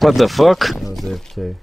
What the fuck? That was AFK.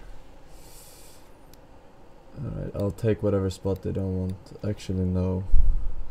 Alright, I'll take whatever spot they don't want. Actually, no.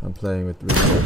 I'm playing with reset.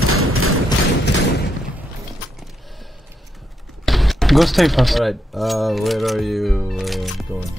Go stay fast. Alright, uh, where are you uh, going?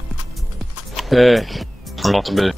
Hey, I'm not a B. Uh,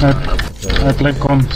I, okay. I play con.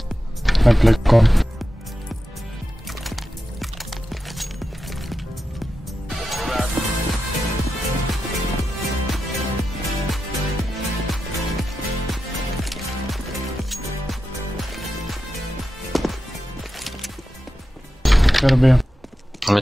I play con.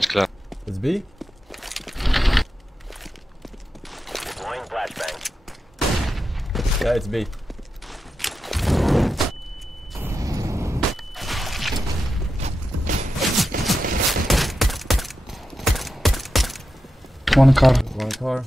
I'm clear. It's B? Deploying flashbang. Yeah, it's B. One car. One car.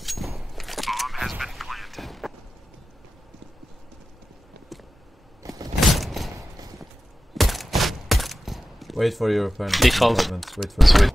Wait for your opponent. Default. opponents, Wait for it.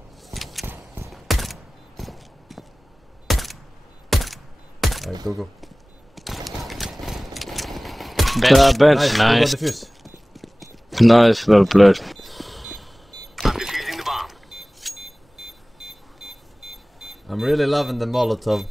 Go go. Bench. uh, bench. Nice. Nice. Nice. Defuse. Nice, well played. I'm defusing the bomb. I'm really loving the Molotov.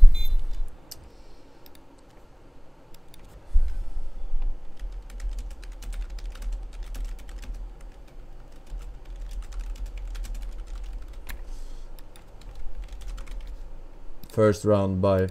First round by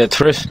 Tetris.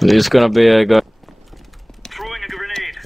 It's gonna be a guy. Throwing a grenade.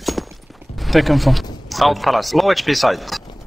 Take him from South Palace. Low HP side.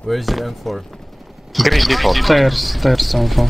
where is your M4? Green default. stairs. Stairs. Some from.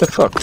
The fuck?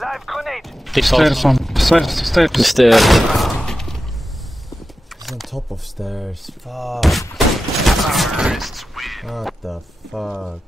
Live grenade. Stairs. Some. Stairs. Stairs. Just there. He's on top of stairs. Fuck. What the fuck?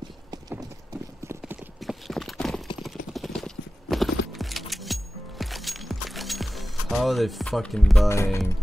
How are they fucking dying?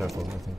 Careful, I think.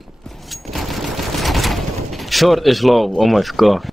Short is low. Oh my god.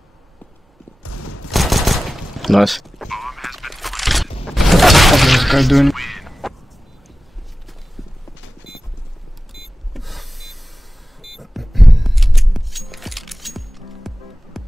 Nice. What is this guy doing?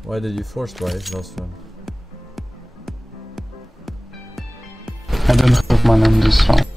Why did you force buy last round? I don't have money on this round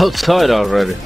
Outside already.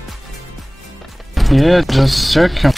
Yeah, just check him.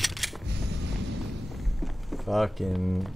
Fucking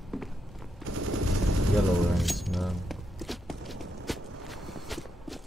yellow ranks, man.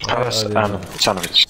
Why Palace are and sandwich.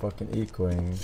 fucking ecoing?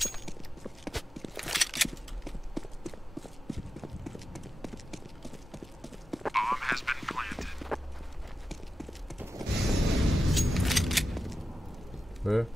Where?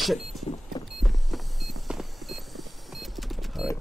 shit. Alright.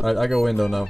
Alright, I go window now.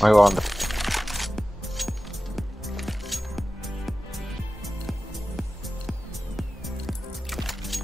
I go under.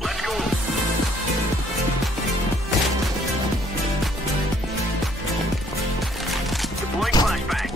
Let's go. Deploying flashbang.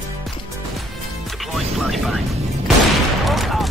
Deploying flashbang. Smoke out.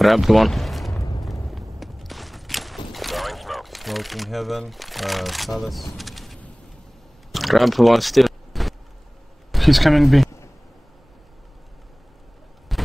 Ramp one. Throwing smoke. Smoking heaven. Uh, palace. Ramp one still. He's coming B.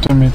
To me.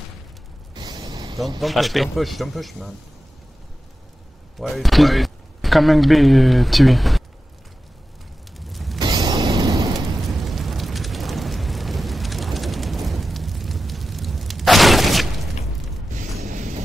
Don't don't push, B. don't push, don't push, man. Why are you? Why are Coming B, uh, TV.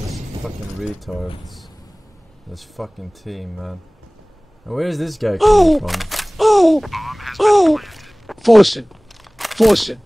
This fucking retards. This fucking team, man. And where is this guy coming from? Oh! Oh! Forsen! Forsen!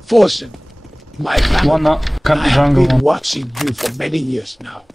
Forsen! My family, One up. Come I have jungle been watching you for many years now.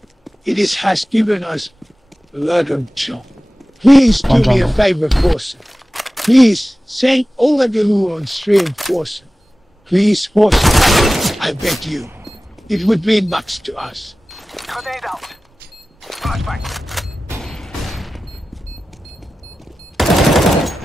It is, has given us a lot of joy. Please do me a jungle. favor, Forsen. Please, thank all of you who are on stream, Forsen. Please, Forsen, I beg you. It would mean much to us. Grenade out. Flashbang.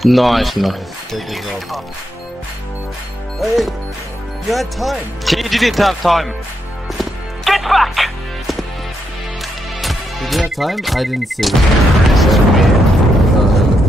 Nice, nice. Nice, take it Using off. up. Hey, you had time. He didn't have time. Get back! Did you have time? I didn't see. Uh, I looked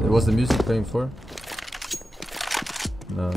for it. Was the music playing for? No.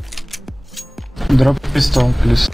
Drop pistol, please.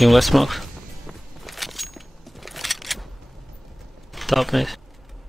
Can you less smoke? Top mid.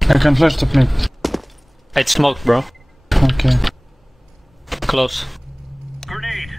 I can flash top mid. It's smoke, bro. Okay. Close. Grenade.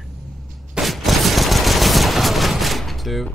Two.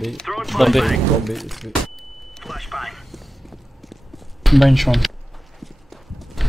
B. Throwing One B. flashbang. One B. It's B. Flashbang. Bench one.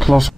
Close.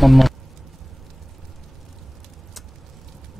One more.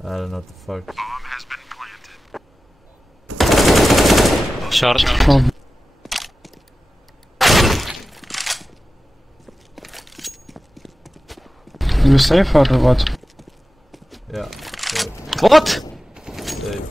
I don't know what the fuck. Short. Short. You safe or what? Yeah. Safe. What? Safe.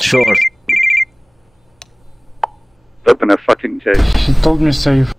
Short. Open a fucking case. He told me safe.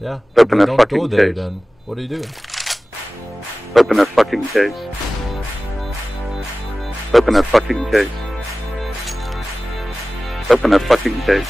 Yeah. Open then a don't fucking go there case. then. What are you doing? Open a fucking case. Open a fucking case. Open a fucking case.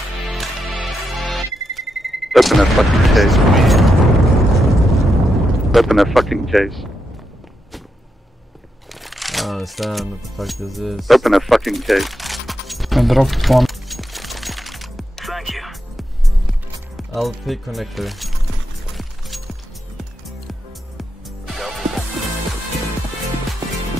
Open a fucking case. Open a fucking case. I don't understand what the fuck this is. Open a fucking case. I dropped one. Thank you. I'll connector.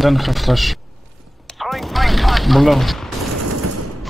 I don't have flash. Throwing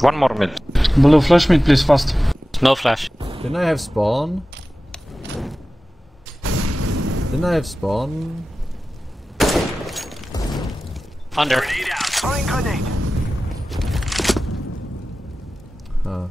One more mid. Blue, flash me please fast. No flash. Didn't I have spawn? Didn't I have spawn? Under. Grenade out. Throwing. Huh.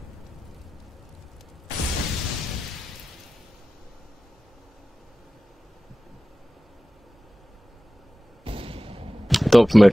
Top me.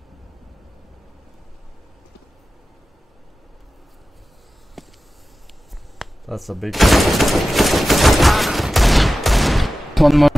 That's a big. One more.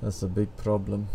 That's a big problem.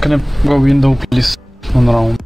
Can I go window, please? One round.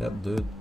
Yep, dude.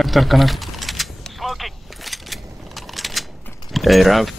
Connector, connect. Smoking. Hey, ramp.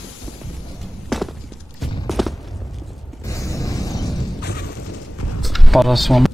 Paras one.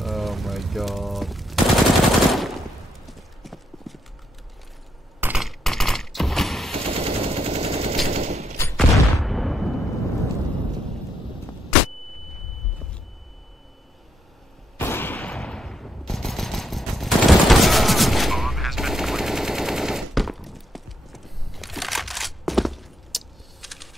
Oh my god.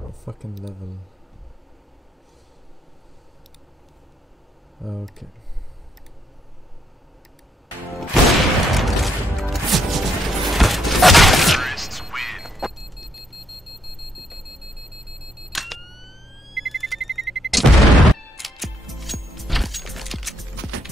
What fucking level? Okay.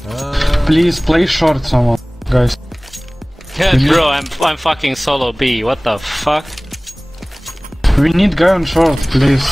Ah, Please play short, someone, guys. Yeah, Mhm. bro, I'm I'm fucking solo B. What the fuck? We need guy on short, please.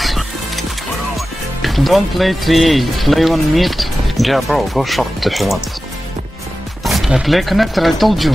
Don't play 3A, play one mid. Yeah, bro, go short if you want. I play connector, I told you.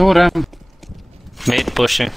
Two ramp. Mid pushing.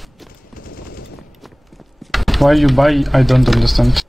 Why you buy? I don't understand.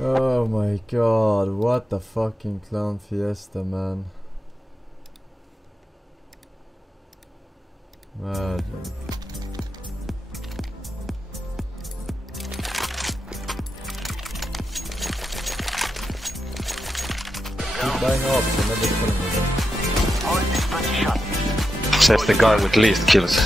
Oh my god, what the fucking clown fiesta, man. Mad. Keep buying up, so never killing me. Hold this position. Says the guy with least kills.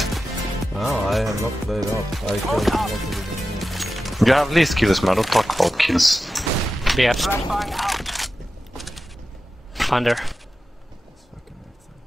No, I have not played up. I killed more people you. You have least kills, man. Don't talk about kills. BF. Flashbang out. Under. It's fucking excellent.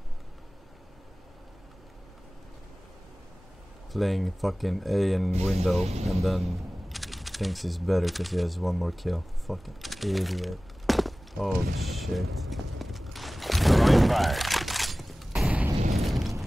Playing fucking A and window and then thinks he's better because he has one more kill. Fucking idiot. Holy shit.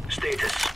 Status.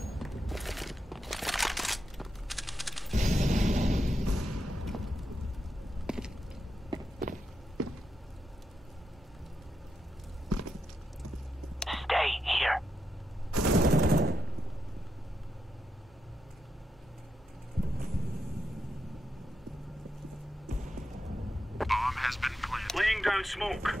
Has been planted. Laying down smoke.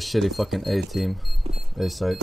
Shitty fucking A team. A side.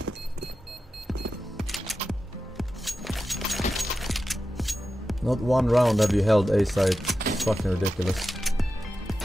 Not one round have you held A side. It's fucking ridiculous.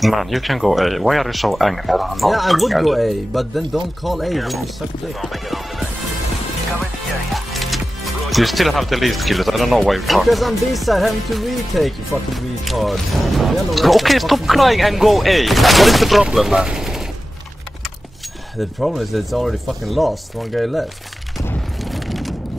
Man, you can go A. Why are you so angry? I yeah, I would go. A, but then don't call A when you suck dick. Cover the area. You still have the least kills. I don't know why you're talking. Because I'm B side having to retake, you fucking retard. Okay, stop crying and go A. What is the problem, man? The problem is that it's already fucking lost. One guy left.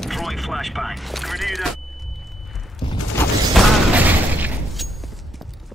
Throwing flashbang. Grenade.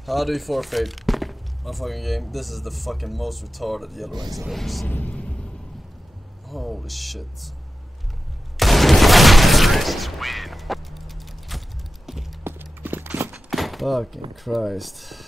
How do you forfeit a fucking game? This is the fucking most retarded yellow ranks I've ever seen. Holy shit. Fucking Christ.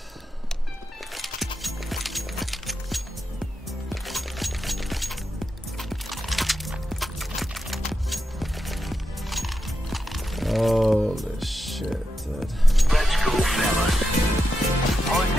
Holy shit, dude.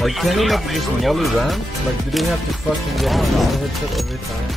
Like, can he not just molly ramp? Like, do they have to fucking get a headset every time?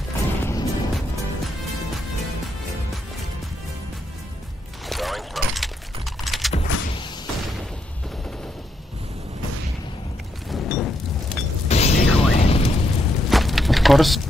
Of course.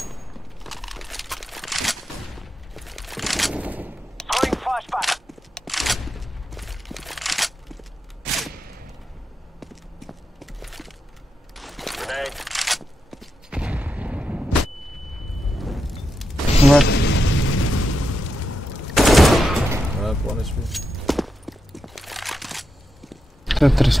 Tetris.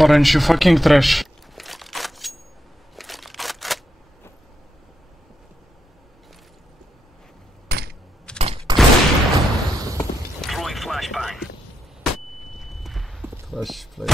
Orange, you fucking trash. Throwing flashbang. Flash play.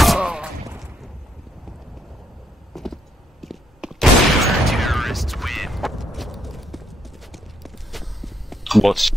What's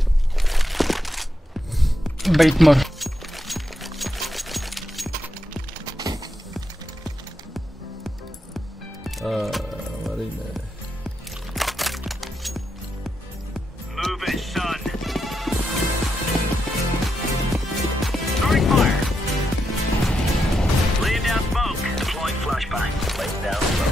Bait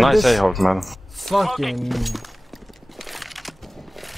nice this A-hold, man. fucking...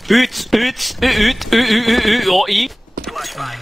Ut, ut, ut, u, u, u, u, og i. Flashbang.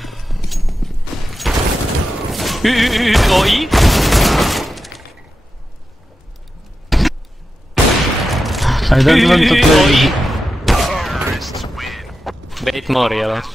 U, u, u, og i. I U, don't want to play og i. Bait more, eller?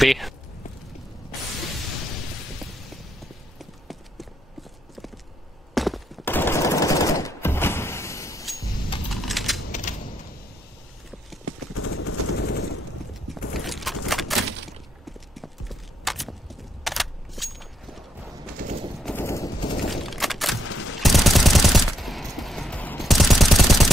B.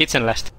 Kitchen last.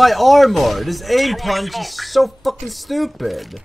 Buy armor? This aim punch is so fucking stupid.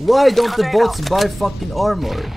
Why don't the bots buy fucking armor?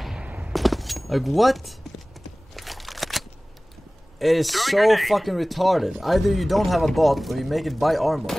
Like what? It is so fucking retarded. Either you don't have a bot or you make it buy armor.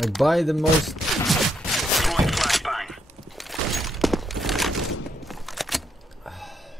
Like buy the most Deploying flashbang.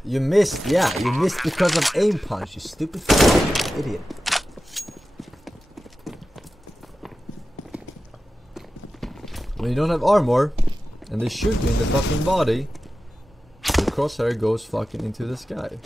You missed, yeah, you missed because of aim punch, you stupid idiot. When you don't have armor, and they shoot you in the fucking body, your crosshair goes fucking into the sky.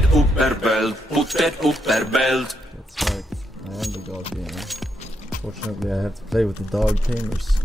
That upper put that upper belt. That's right, I am the dog gamer. Fortunately, I have to play with the dog tamers.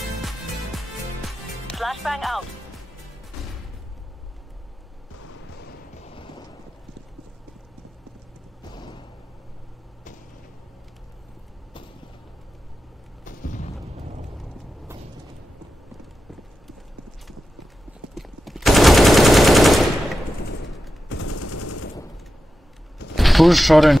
full shot and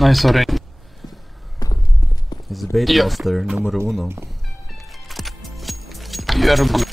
Nice orange. He's a bait yeah. master numero uno. You are good.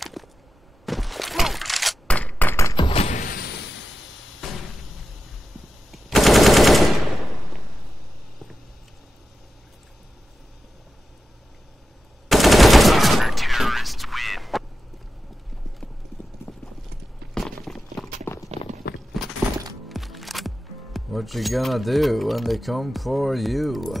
What you gonna do when they come for you?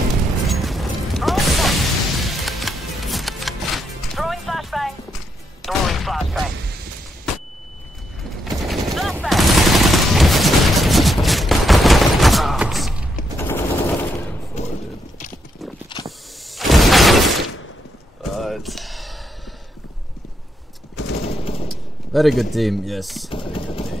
Very good team, yes. Very good team.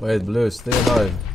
Wait, Blue, stay alive.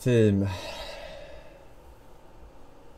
Team.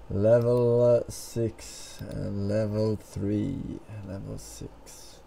Level uh, 6 and level 3. Level 6.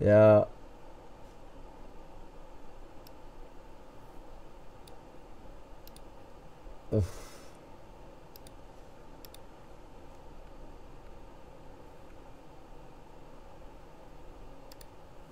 Yeah.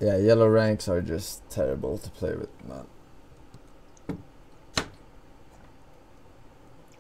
Yeah, yellow ranks are just terrible to play with, man.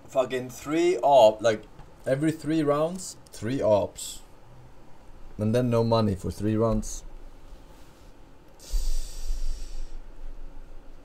Fucking three op, like every three rounds, three ops. And then no money for three rounds.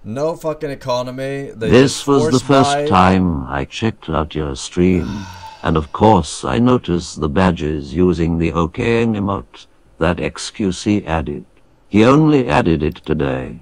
No fucking economy. They This was the first buy. time I checked out your stream, and of course I noticed the badges using the OK emote that XQC added. He only added it today,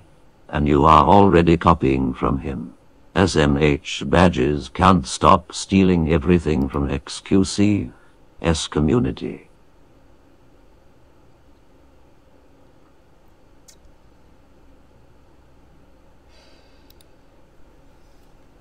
and you are already copying from him. SMH badges can't stop stealing everything from XQC S community.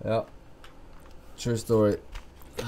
Yeah. True story.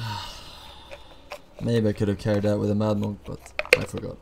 Maybe I could have carried that with a Mad Monk, but I forgot.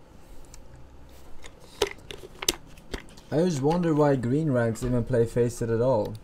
I just wonder why green ranks even play FACEIT at all.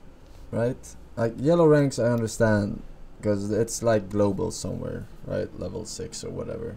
Right? Like, yellow ranks I understand, because it's like global somewhere, right? Level 6 or whatever.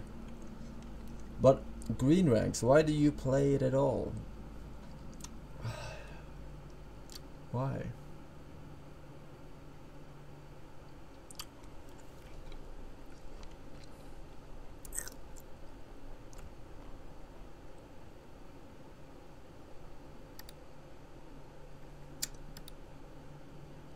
But green ranks, why do you play it at all? why?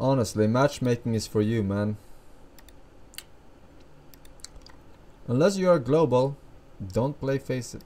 Honestly, matchmaking is for you, man. Unless you are global, don't play FACEIT.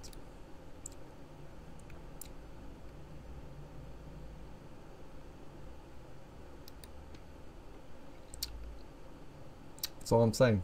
That's all I'm saying.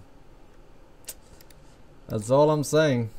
That's all I'm saying.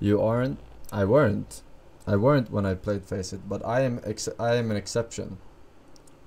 You aren't. I weren't. I weren't when I played FACEIT, but I am. I am an exception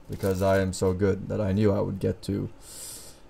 because I am so good that I knew I would get to,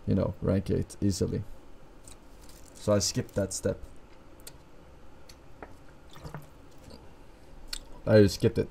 you know, rank 8 easily. So I skipped that step. I just skipped it.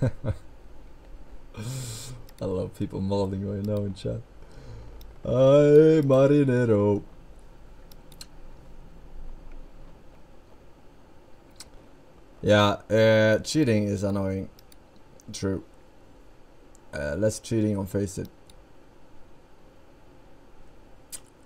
I love people malding right now in chat. Ay, marinero. Yeah, uh, cheating is annoying. True. Uh, less cheating on FACEIT.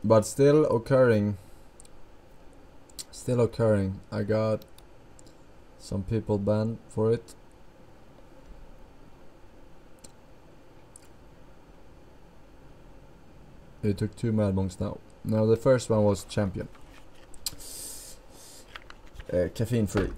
But still occurring. Still occurring. I got some people banned for it. It took two Mad Monks now. Now the first one was champion. Uh, caffeine free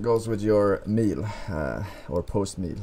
goes with your meal uh, or post meal.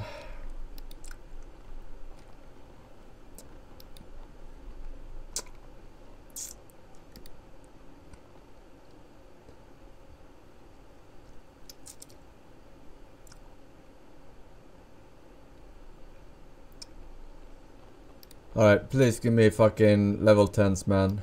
Alright, please give me fucking level 10s, man.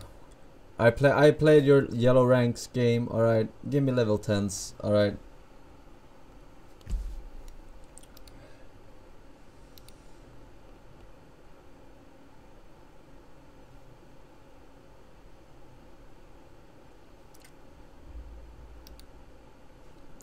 I play I played your yellow ranks game, alright. Give me level 10s, alright.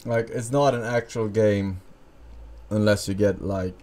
Like, it's not an actual game unless you get like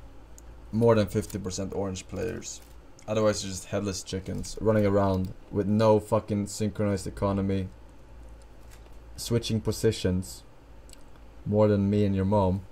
more than 50% orange players. Otherwise, you're just headless chickens running around with no fucking synchronized economy, switching positions more than me and your mom,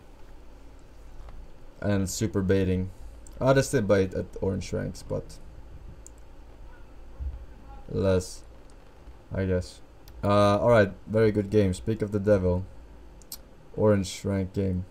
and super baiting. Ah, they still bait at orange ranks, but less, I guess. Uh, alright, very good game. Speak of the devil. Orange rank game.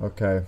Okay.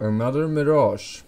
Another Mirage.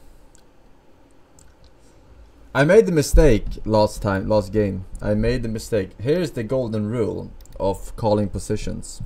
I made the mistake last time, last game. I made the mistake. Here's the golden rule of calling positions.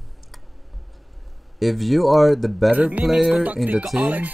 If you are the better player in the team,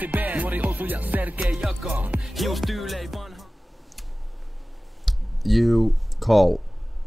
you call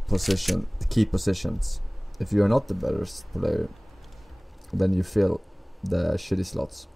position, key positions. If you are not the better player, then you fill the shitty slots.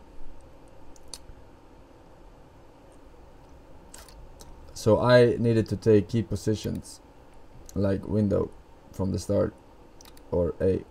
So I needed to take key positions like window from the start or A.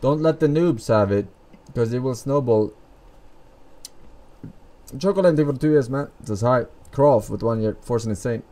Don't let the noobs have it, because it will snowball. Chocolate for two years, man. Says hi. Croft with one year. Force and Insane.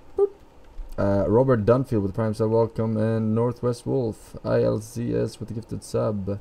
Uh, Robert Dunfield with Prime Sub Welcome. And Northwest Wolf. ILCS with the gifted sub.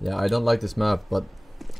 Yeah, I don't like this map, but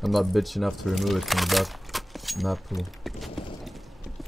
I'm not bitch enough to remove it from the map, pool.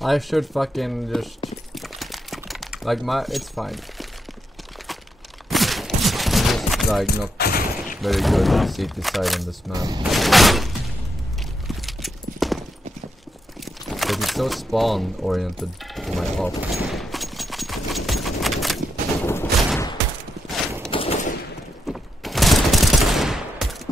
I should fucking just... Like my... It's fine. I'm just like not very good at CT side on this map. Because it's so spawn oriented for my.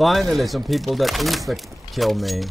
Finally, some people that insta kill me.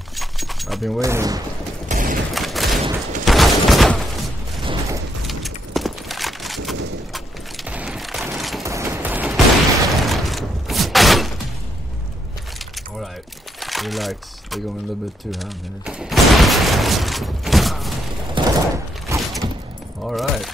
I've been waiting. Alright, relax. They're going a little bit too ham here. Alright,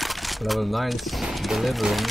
level 9's delivering.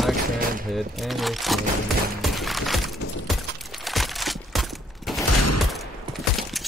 I can't hit anything.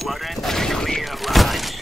Blood end clear, lads.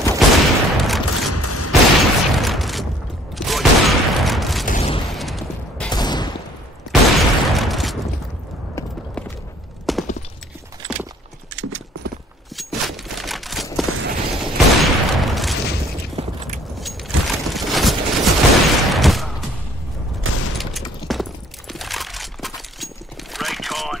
Right on.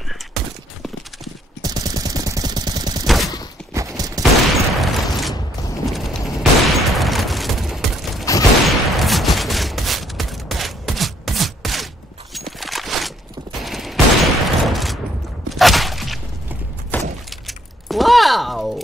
Wow!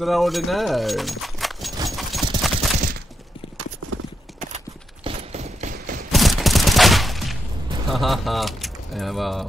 Extraordinaire. Hahaha. yeah, wow.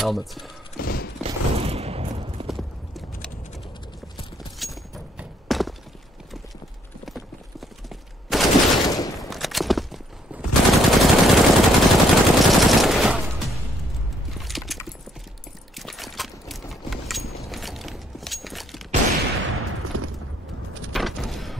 Helmet.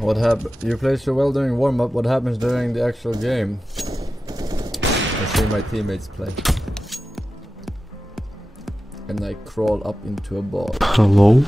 What happened? You play so well during warm up. What happens during the actual game? I see my teammates play. And I crawl up into a ball. Hello.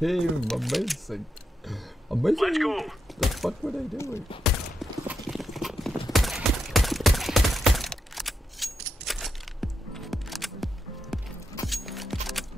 Team, amazing. Amazing. Let's go. The fuck were they doing?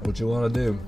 What you wanna do?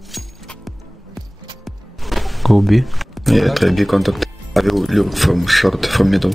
Go B. Yeah, try B contact. I will look from short, from middle.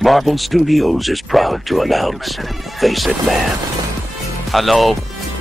Marvel Studios is proud to announce FACEIT Man. Hello,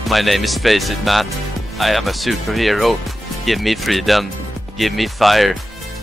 my name is FACEIT Man. I am a superhero. Give me freedom. Give me fire.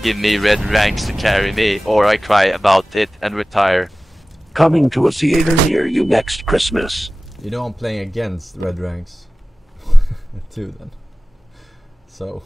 Give me red ranks to carry me, or I cry about it and retire. Coming to a theater near you next Christmas. You know I'm playing against Red Ranks. Too then. So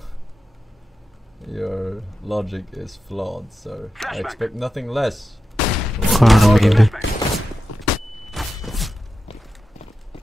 your logic is flawed, sir. I expect nothing less. Car maybe.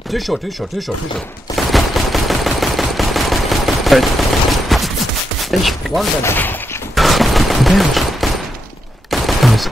Too short, too short, too short, too short. One bench. Nice.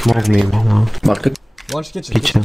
Smoke me now. Market. One kitchen. Kitchen.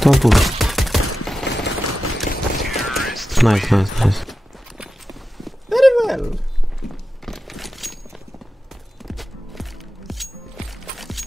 Don't push. Nice, nice, nice. Very well.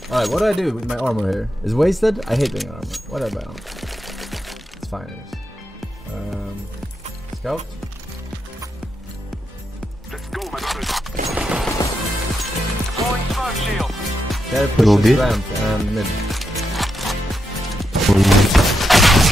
Alright, what do I do with my armor here? Is wasted? I hate doing armor. What about? I? It's fine. it is. Um, scout? Pushes bit. ramp and um, mid.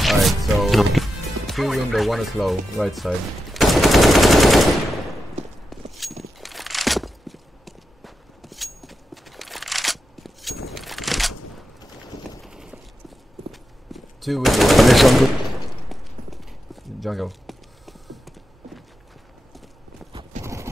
Alright, so two window, one is low, right side. Two window, One is jungle. jungle.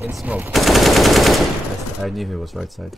In smoke. I knew he was right side.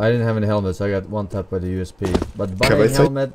I didn't have any helmets, I got one tap by the USP. But buying right side? helmet...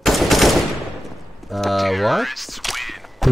Uh, what?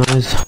Nice.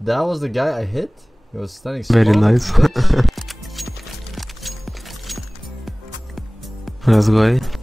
That was the guy I hit? He was standing Very nice. bitch. Let's go.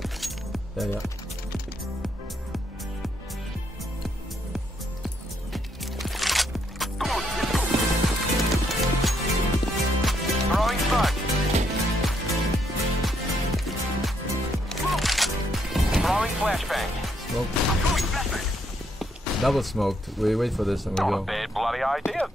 We wait for this and we Not a go. bad bloody idea.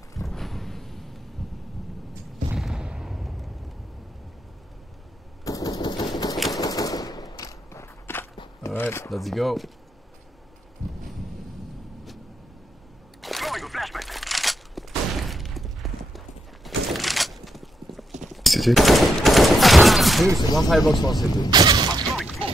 Alright, let's go. Throwing. City. Two, so one firebox, one city.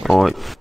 Oj.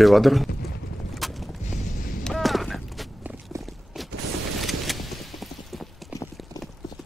Could be ladder.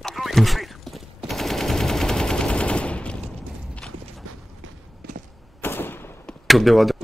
I'm throwing a grenade. Could be ladder.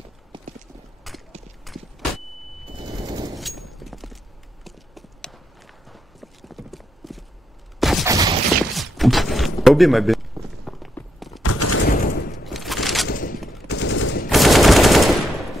Obi maybe.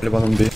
One on B.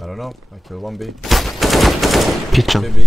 I don't know. I killed one B. Kitchen. Two B.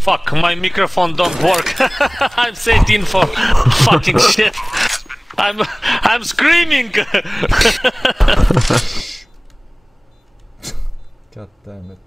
Fuck, my microphone don't work. I'm saying info. Fucking shit. I'm I'm screaming. God damn it.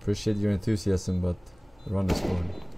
Appreciate your enthusiasm, but run is going.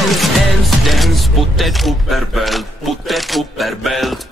Dance, dance, dance, put that upper belt, put that upper belt.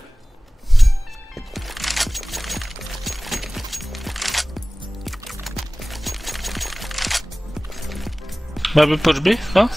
Maybe push B, huh?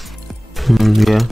Mm, yeah.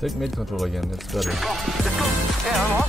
Take mid control again, it's better. Yeah, I'm on.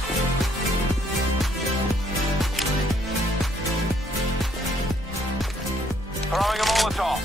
Throwing a Molotov.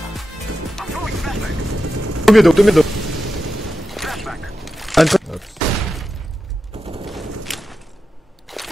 I'm throwing flashbang. Two middle, two middle.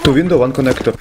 Two window, one connector.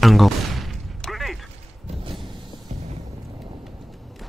Jungle.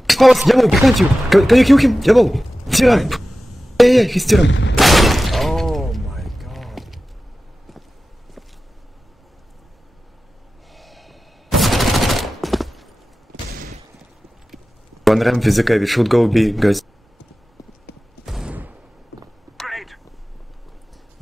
Spouse, yellow, behind you. Can, can you kill him? Yellow. Tyrann. Yeah, yeah, he's Tyrann. Oh my god. One ramp is okay, we should go B, guys.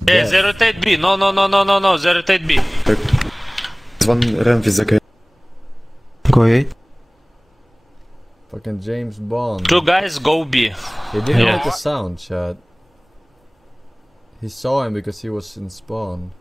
Yeah, they rotate B. No, no, no, no, no, no. They rotate B. One ramp is okay. Go A. Fucking James Bond. Two guys go B. He didn't Yeah. make a sound, Chad. He saw him because he was in spawn.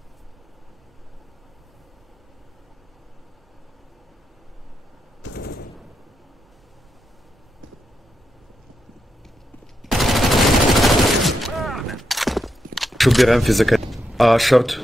Should be ramp is okay. Uh, short.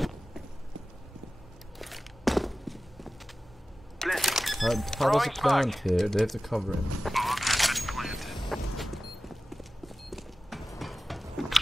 How, how does it plant here? They have to cover him.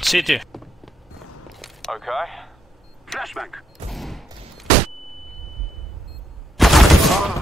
City. Okay. Flashbang.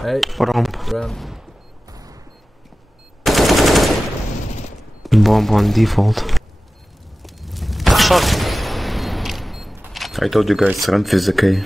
Hey. Ramp. Ramp. Bomb on default. Short. I told you guys, ramp is okay.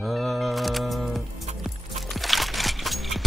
Uh,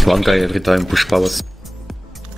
One guy every time push powers.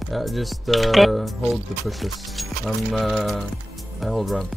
yeah, just uh, hold the pushes. I'm uh, I hold ramp.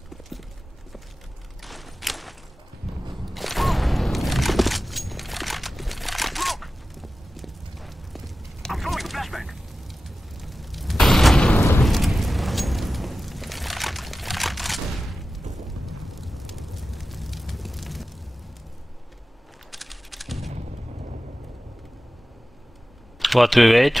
What we wait?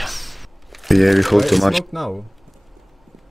Yeah, we hold too much. smoked now.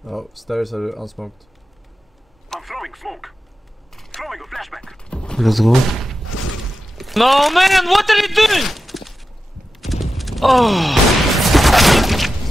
Oh, stairs are unsmoked. I'm throwing smoke. Throwing a flashbang. Let's go. No, man, what are you doing? Oh.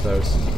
Stairs.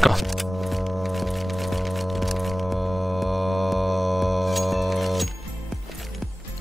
God. Uh,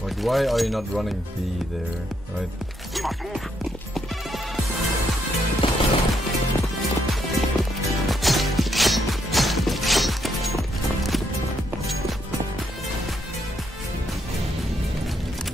Like, why are you not running B there? Right? We must move.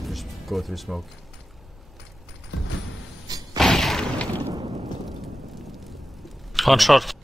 Just go through smoke. One short.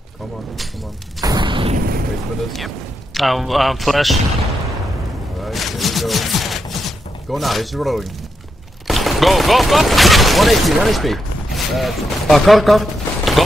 I'm flash. Alright, here we go. Go now, he's rolling. Go, go, go! 1 HP, 1 HP. Uh, А, кар, кар. Go!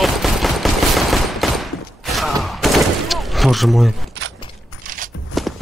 Боже мой.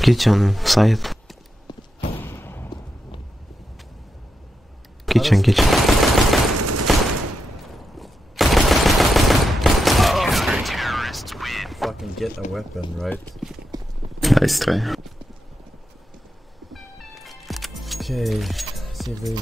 Kitchen, side. Kitchen, kitchen. fucking get a weapon, right? Ok, c'est vrai.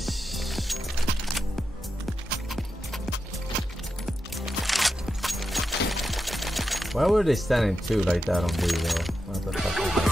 Why were they standing too like that on the uh, what the fuck is that?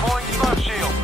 Deploying shield.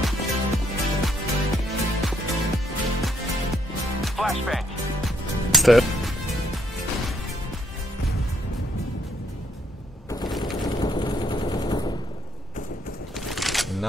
Flashbang.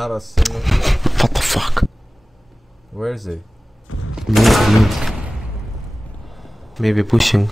Not a single. What the fuck? Where is he? Mid, mid. Maybe pushing.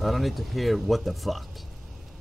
I don't need to hear what the fuck.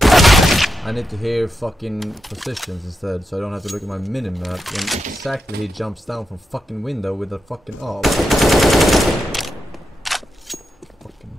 I need to hear fucking positions instead, so I don't have to look at my minimap when exactly he jumps down from fucking window with a fucking oh.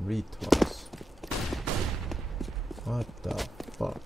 Retards. What the fuck?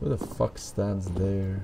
Who the fuck stands there?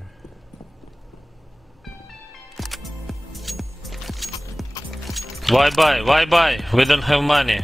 Why buy? Why buy? We don't have money.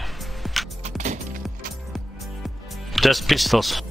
Just pistols.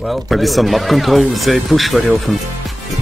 Well, Maybe some map control, they push very often.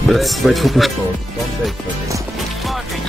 Let's wait for push. Don't take photos.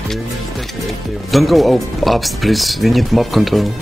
You just take the AK. Don't go up, up please. We need map control.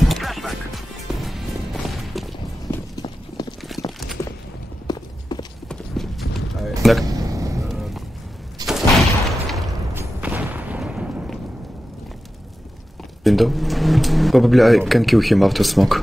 Probably I can kill him after smoke.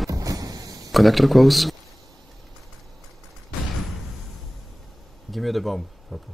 Connector close. Give me the bomb, purple.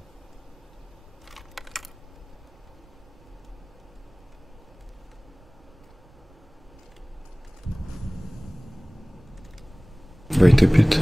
Wait a bit.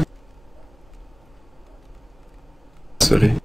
Sorry.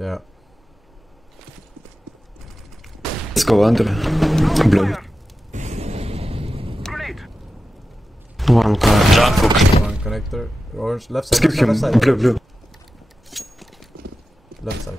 Yeah. Let's go under. Blue. One car. Jungkook. One connector. Orange. Left side. Let's Left side. him. Blue, blue. Left side.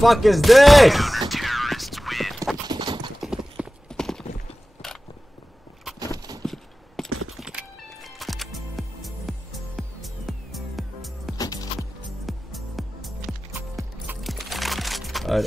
Fuck is this?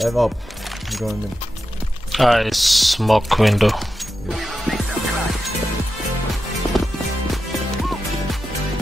I'm up. I'm going in. I smoke window.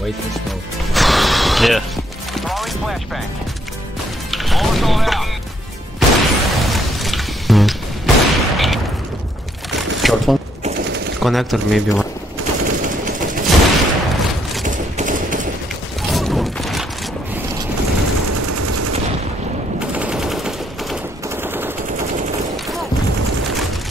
Wait for smoke. Yeah. Throwing flashbang. Molotov out. Short one. Connector maybe one.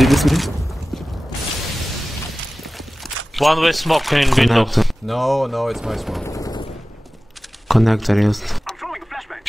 Can someone with me? One way smoke in window. Connector. No, no, it's my smoke. Connector, yes. I'm throwing a flashbang.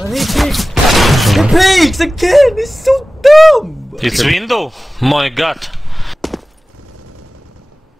And he peeks! He peeks again! He's so dumb! It's window? My god.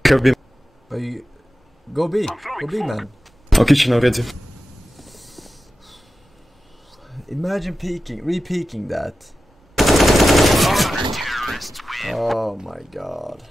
Have been. Are you... Go B. Go B, man. Oh, kitchen already. Imagine peeking, re-peeking that. Oh my god.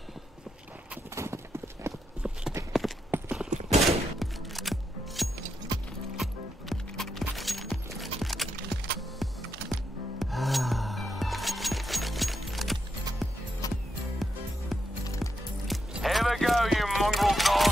Here we go, you mongrel dog.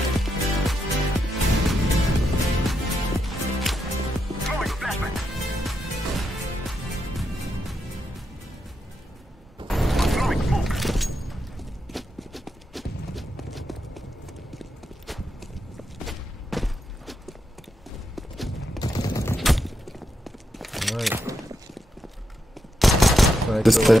The stair.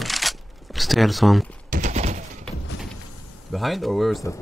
Stairs one. Behind or where is that?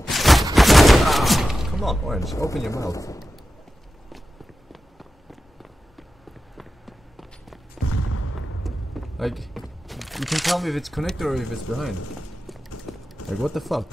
Come on, Orange, open your mouth. Like, you can tell me if it's connected or if it's behind. Like, what the fuck?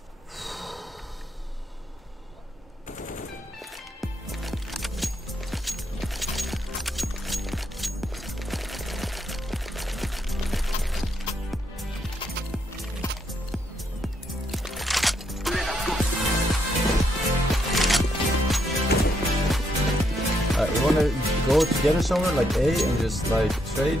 Together somewhere, like A, and just like trade?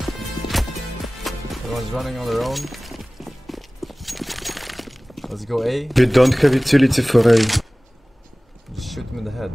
Everyone's running on their own. Let's go A. We don't have utility for A. Just shoot him in the head.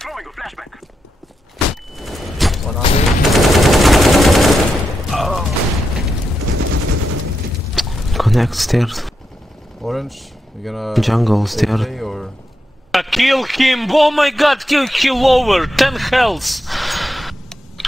Throwing a flashbang. One under. Connect stairs. Orange, you gonna Jungle stairs. Or Uh, kill him! Oh my god, kill kill over! 10 health!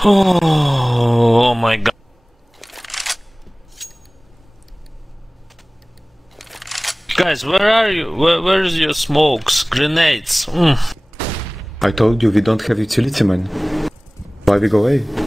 Oh, oh my god. Guys, where are you? Where, where's your smokes? Grenades? Mm. I told you we don't have utility, man. Why we go A?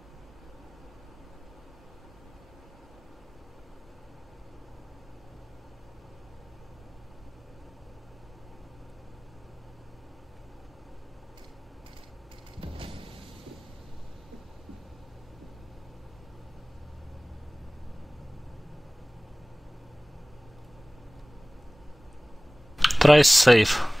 Try safe.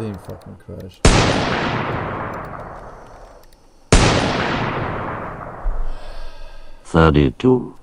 Steam fucking crashed. Thirty-two.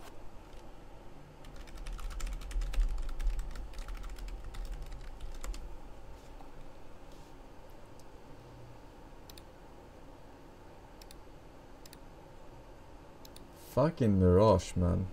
Fucking Mirage, man.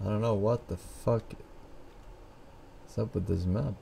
I don't know what the fuck is up with this map.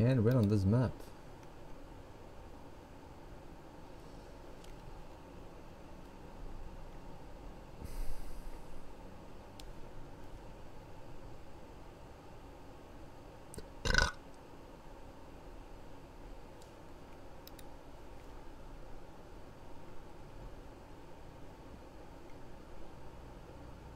Can't win on this map.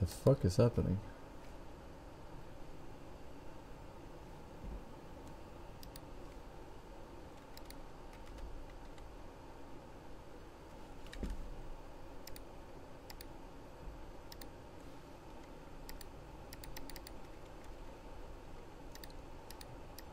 The fuck is happening?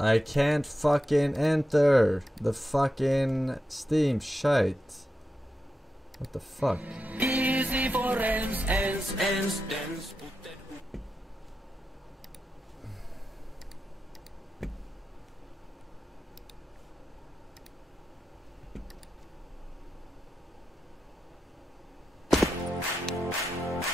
I can't fucking enter the fucking Steam shite. What the fuck?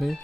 Me?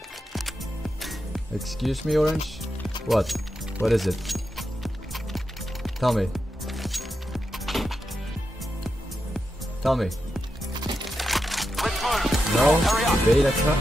Excuse me, Orange? What? What is it? Tell me. Tell me. No? Beta cut?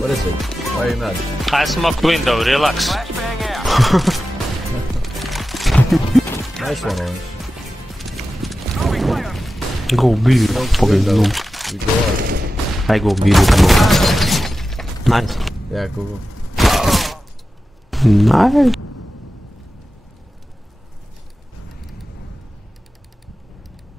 What is it? Why are you mad? I smoke window, relax. Nice one, Orange. Go B, fucking noob. You go out. I go B, noob. Nice. Yeah, go go. Nice.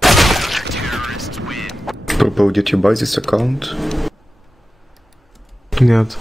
Counter-terrorists win. Purple, did you buy this account? Нет.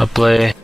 I play.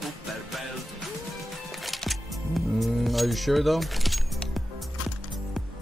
Mm, are you sure though?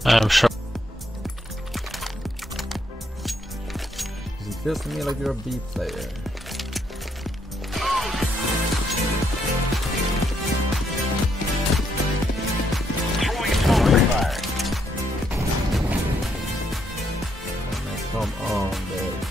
I'm sure. it feels to me like you're a B player. Throwing smoke fire. Man, come on, dude.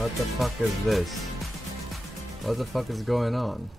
What the fuck is this? What the fuck is going on?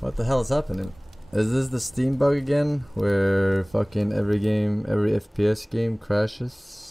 What the hell is happening? Is this the Steam bug again? Where fucking every game, every FPS game crashes?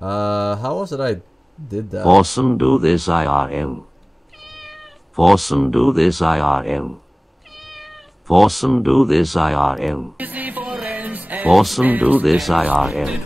Uh, how was it I did that? Forsen do this IRL. Forsen do this IRL. Forsen do this IRL. Forsen do this. IRL.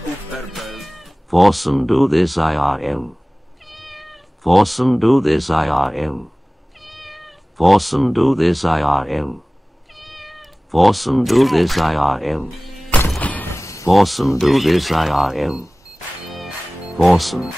Forsen do this IRL. Forsen do this IRL. Forsen do this IRL. Forsen do this IRL. Forsen do this IRL. Forsen.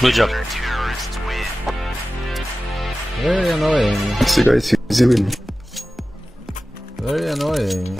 Good job. Very annoying. See guys, easy win. Very annoying.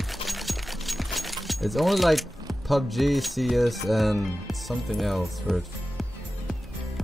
It's only like PUBG, CS, and something else where it...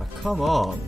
Ah, come on.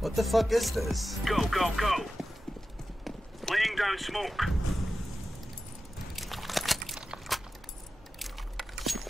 What the fuck is this? Go, go, go. Laying down smoke.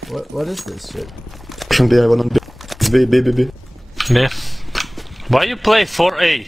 What What is this shit? Pushing B, I one on B. It's B, B, B, B. Me. Why you play 4A?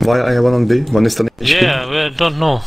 Why I one on B? One is on HP. Yeah, we don't know.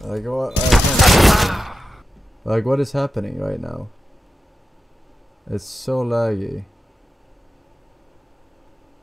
Like what? I can't- like what is happening right now? It's so laggy.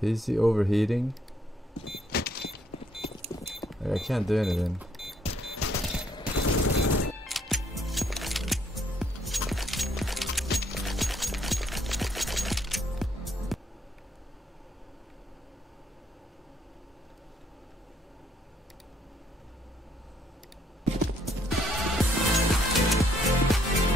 PC overheating. Like, I can't do anything.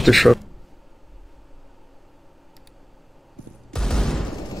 10 HP shot.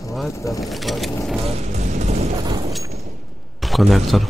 What the fuck is happening? Connector.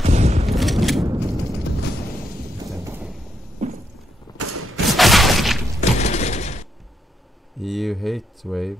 EU hate wave.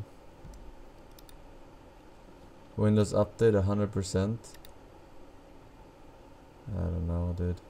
Windows update 100%. I don't know, dude.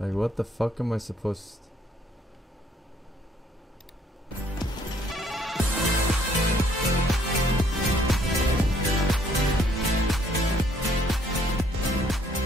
Like, what the fuck am I supposed to...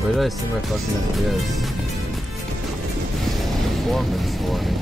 Where did I see my fucking FPS? Performance warning.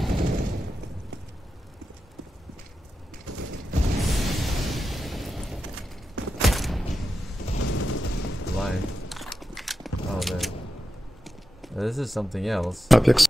Line. Oh, there. Uh, This is something else. Apex.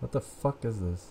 What the fuck is this?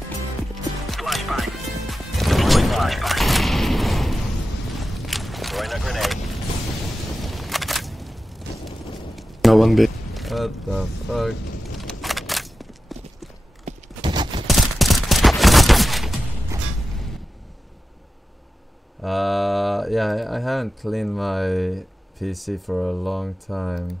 Cleaned my PC for a long time.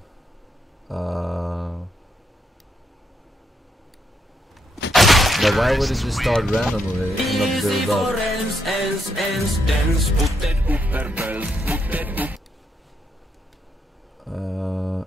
Uh, but why would it just start randomly and not build up? Uh,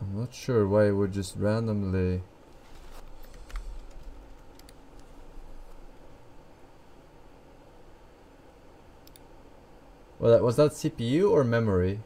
I'm not sure why it would just randomly. Well, that was that CPU or memory?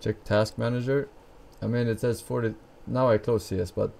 Check task manager. I mean, it says 40. Now I close CS, but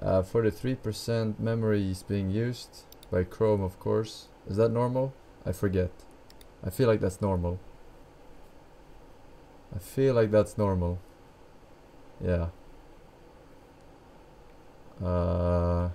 uh, 43% memory is being used by Chrome, of course. Is that normal? I forget. I feel like that's normal. I feel like that's normal. Yeah. Uh.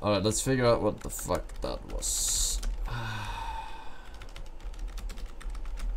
Alright, let's figure out what the fuck that was.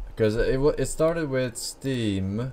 Because it, it started with Steam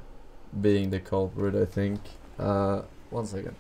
being the culprit, I think. Uh, one second.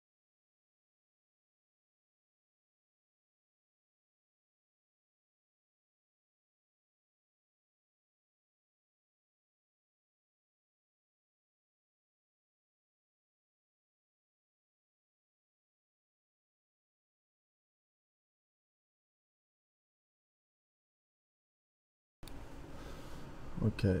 Okay.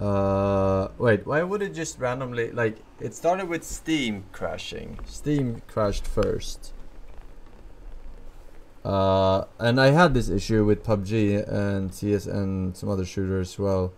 Uh, wait, why would it just randomly, like, it started with Steam crashing. Steam crashed first. Uh, and I had this issue with PUBG and CS and some other shooters as well.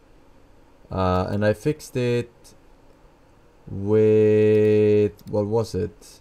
Uh, and I fixed it with what was it?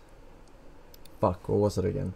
Fuck, what was it again?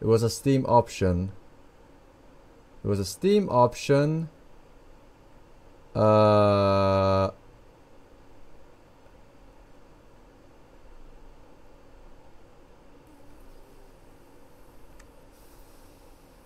It was a Steam option. It was a Steam option. Uh,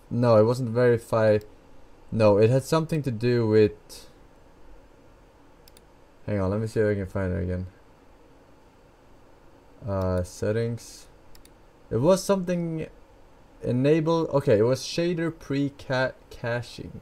no, it wasn't verify. No, it had something to do with. Hang on, let me see if I can find it again. Uh, settings. It was something enable. Okay, it was shader pre-caching.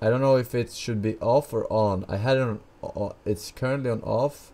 I don't know if it should be off or on. I had it on. It's currently on off,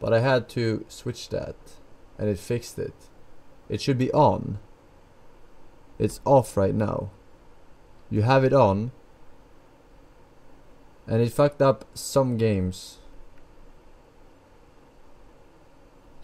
but I had to switch that, and it fixed it. It should be on. It's off right now. You have it on, and it fucked up some games.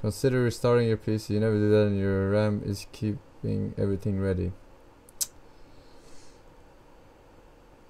Consider restarting your PC. You never do that, and your RAM is keeping everything ready.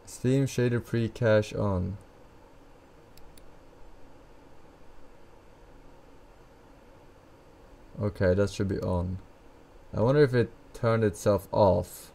Steam shader pre-cache on. Okay, that should be on. I wonder if it turned itself off.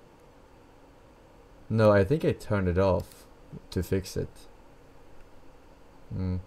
No, I think I turned it off to fix it. Hmm.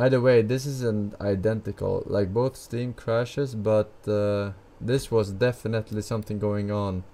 Either way, this isn't identical. Like both Steam crashes, but uh, this was definitely something going on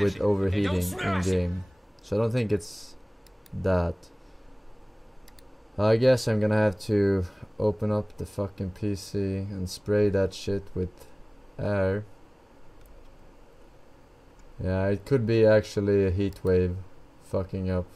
with it. Overheating in game. So I don't think it's that. I guess I'm gonna have to open up the fucking PC and spray that shit with air. Yeah, it could be actually a heat wave fucking up.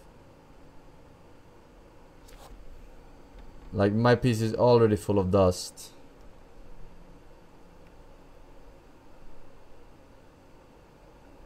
Like my piece is already full of dust.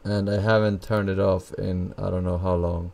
And I haven't turned it off in I don't know how long.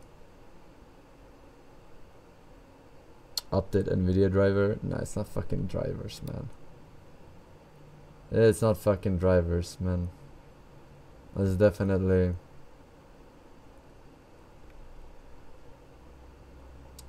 Update NVIDIA driver? Nah, it's not fucking drivers, man. It's not fucking drivers, man. That's definitely.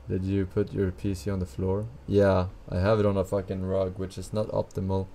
Did you put your PC on the floor? Yeah, I have it on a fucking rug, which is not optimal.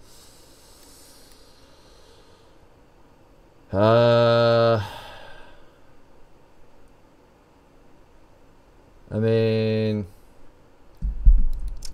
Uh, I mean,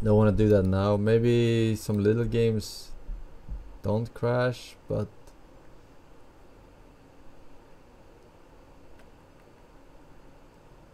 don't want to do that now. Maybe some little games don't crash, but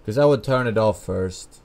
because I would turn it off first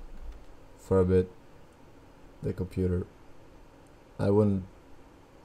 for a bit. The computer. I wouldn't.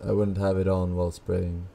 I wouldn't have it on while spraying.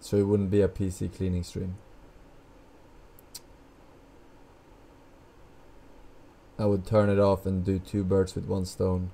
So it wouldn't be a PC cleaning stream. I would turn it off and do two birds with one stone.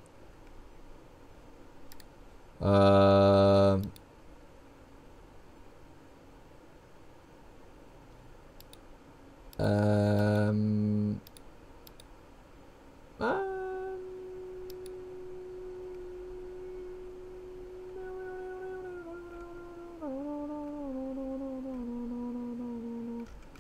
Uh, Um um,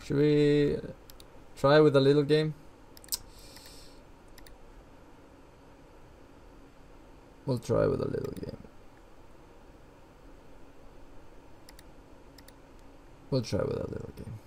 Should we try with a little game? We'll try with a little game. We'll try with a little game.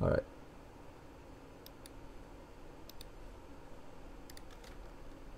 Alright.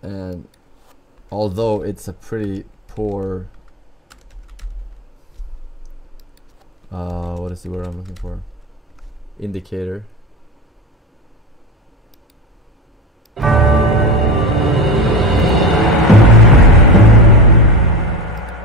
And although it's a pretty poor uh what is the word I'm looking for? Indicator.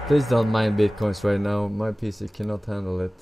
Please don't mind bitcoins right now. My PC cannot handle it.